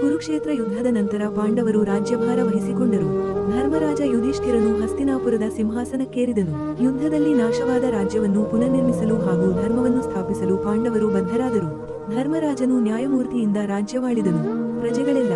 ಕುರುಕ್ಷೇತ್ರ ಯುದ್ಧದ ನಂತರ ಪಾಂಡವರು ರಾಜ್ಯಭಾರ ವಹಿಸಿಕೊಂಡರು. ಧರ್ಮರಾಜ ಯುಧಿಷ್ಠಿರನು ಹಸ್ತಿನಾಪುರದ ಸಿಂಹಾಸನಕ್ಕೇರಿದನು. ಯುದ್ಧದಲ್ಲಿ ನಾಶವಾದ ರಾಜ್ಯವನ್ನು ಪುನರ್ನಿರ್ಮಿಸಲು ಹಾಗೂ ಧರ್ಮವನ್ನು ಸ್ಥಾಪಿಸಲು ಪಾಂಡವರು ಬದ್ಧರಾದರು. ಧರ್ಮರಾಜನು ನ್ಯಾಯಮೂರ್ತಿಯಿಂದ ರಾಜ್ಯವಾಳಿದನು. ಪ್ರಜೆಗಳೆಲ್ಲ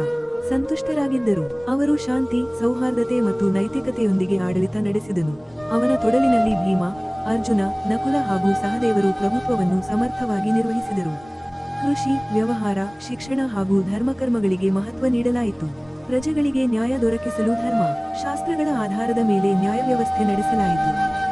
ಸಂತುಷ್ಟರಾಗಿದ್ದರು. ಅವರು ಶಾಂತಿ, ಸೌಹಾರ್ದತೆ ಮತ್ತು ನೈತಿಕತೆಯೊಂದಿಗೆ ಆಡಳಿತ ನಡೆಸಿದನು. ಅವನ ತೊಡಲಿನಲ್ಲಿ ಭೀಮ, ಅರ್ಜುನ, ನಕುಲ ಹಾಗೂ ಸಹದೇವರು ಪ್ರಭುತ್ವವನ್ನು ಸಮರ್ಥವಾಗಿ ನಿರ್ವಹಿಸಿದರು. ಕೃಷಿ, ವ್ಯವಹಾರ, ಶಿಕ್ಷಣ ಹಾಗೂ ಧರ್ಮಕರ್ಮಗಳಿಗೆ ಮಹತ್ವ ನೀಡಲಾಯಿತು. ಪ್ರಜೆಗಳಿಗೆ ನ್ಯಾಯ ದೊರಕಿಸಲು ಧರ್ಮ, ಶಾಸ್ತ್ರಗಳ ಆಧಾರದ ಮೇಲೆ ನ್ಯಾಯ ವ್ಯವಸ್ಥೆ ನಡೆಸಲಾಯಿತು.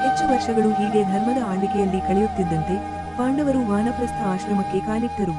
ಹೆಚ್ಚು ವರ್ಷಗಳು ಹೀಗೆ ಧರ್ಮದ ಆಳ್ವಿಕೆಯಲ್ಲಿ ಕಳೆಯುತ್ತಿದ್ದಂತೆ ಪಾಂಡವರು ವಾನಪ್ರಸ್ಥ ಆಶ್ರಮಕ್ಕೆ ಕಾಲಿಟ್ಟರು.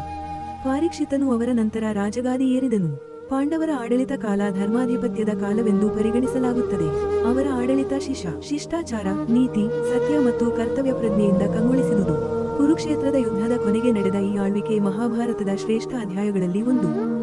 ಪಾರೀಕ್ಷಿತನು ಅವರ ನಂತರ ರಾಜಗಾದಿ ಏರಿದನು. ಪಾಂಡವರ ಆಡಳಿತ ಕಾಲ ಧರ್ಮಾಧಿಪತ್ಯದ ಕಾಲವೆಂದು ಪರಿಗಣಿಸಲಾಗುತ್ತದೆ. ಅವರ ಆಡಳಿತ ಶಿಷ ಶಿಷ್ಟಾಚಾರ, ನೀತಿ, ಸತ್ಯ ಮತ್ತು ಕರ್ತವ್ಯ ಪ್ರಜ್ಞೆಯಿಂದ ಕಂಗೊಳಿಸಿದುದು. ಕುರುಕ್ಷೇತ್ರದ ಯುದ್ಧದ ಕೊನೆಗೆ ನಡೆದ ಈ ಆಳ್ವಿಕೆ ಮಹಾಭಾರತದ ಶ್ರೇಷ್ಠ ಅಧ್ಯಾಯಗಳಲ್ಲಿ ಒಂದು.